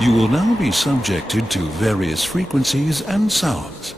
You will now be subjected to various frequencies and sounds.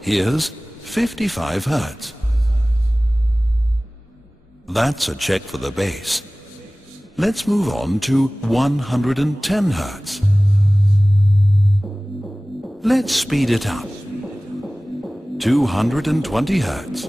Here's 55 Hertz. That's a check for the bass. Let's move on to 110 Hertz. Let's speed it up. 220 Hertz.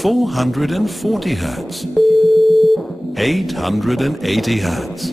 440 Hertz. 880 Hertz.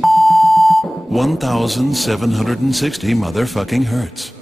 1760 motherfucking Hertz.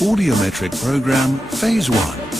Audiometric program phase 1.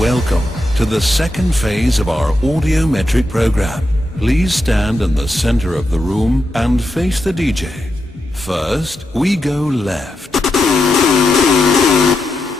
Welcome to the second phase of our audiometric program. Please stand in the center of the room and face the DJ. First, we go left.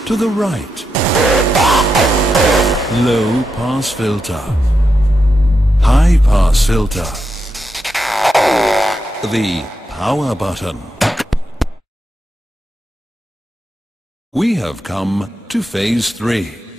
To the right. Low pass filter. High pass filter. The power button. We have come to phase three.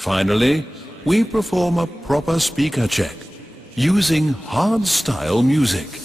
Finally, we perform a proper speaker check using hard-style music.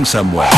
Getting somewhere.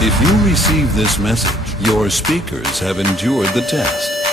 If you receive this message, your speakers have endured the test.